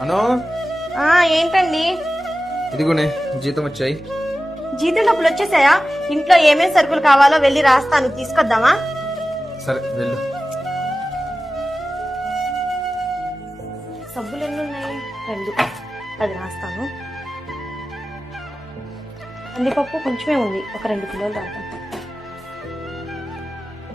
అనో? ఏంటండి? ఇదిగోనే జీతం వచ్చాయి. జీతం డబ్బులు వచ్చేసాయా? ఇంట్లో ఏమేం సరుకులు కావాలో వెళ్ళి రాస్తాను తీసుకొద్దామా? సరే వెళ్ళు. సబ్బులు ఎన్ని ఉన్నాయి రెండు. అది రాస్తాను. కందిపప్పు కొంచెమే ఉంది. ఒక రెండు కిలోలు రాద్దాం.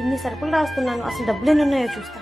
ఇన్ని సరుకులు రాస్తున్నాను. అసలు డబ్బులు ఎన్ని ఉన్నాయో చూస్తా.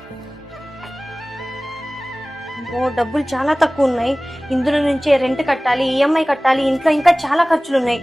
ఓ డబ్బులు చాలా తక్కువ ఉన్నాయి. ఇందులో నుంచే రెంట్ కట్టాలి ఈఎంఐ కట్టాలి ఇంట్లో ఇంకా చాలా ఖర్చులు ఉన్నాయి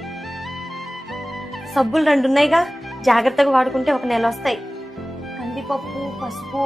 సబ్బులు రెండు ఉన్నాయిగా జాగ్రత్తగా వాడుకుంటే ఒక నెల వస్తాయి. కందిపప్పు పసుపు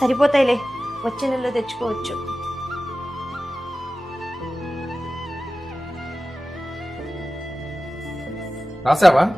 సరిపోతాయిలే. వచ్చే నెలలో తెచ్చుకోవచ్చు. రాసావా?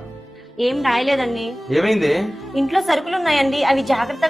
ఏం రాయలేదండి. ఏమైంది? ఇంట్లో సరుకులు ఉన్నాయండి అవి జాగ్రత్తగా